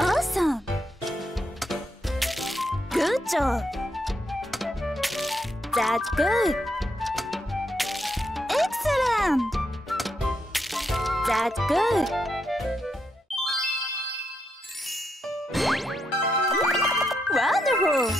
Awesome! Good job! That's good! Excellent! That's good! Wonderful!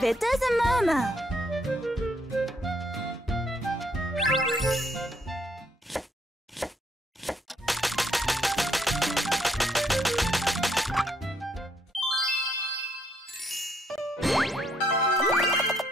Better than Mama!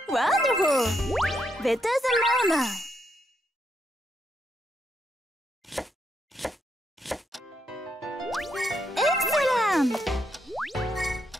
Wonderful! Better than Mama! Excellent!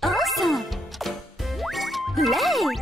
Awesome! Great!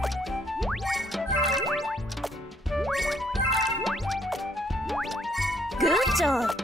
Good job!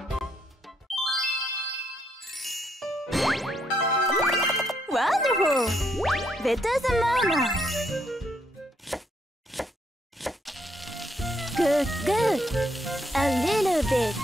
Wonderful! Better than Mama! Good, good! A little bit.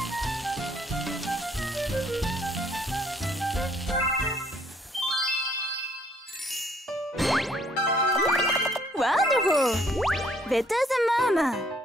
Wonderful! Better than Mama!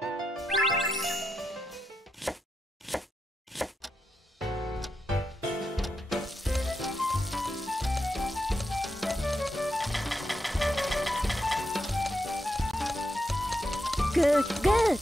Good, good!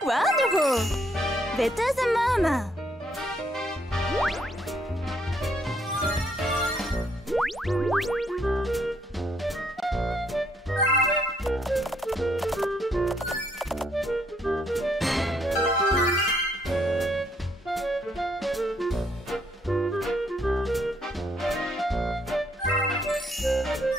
Wonderful! Better than Mama!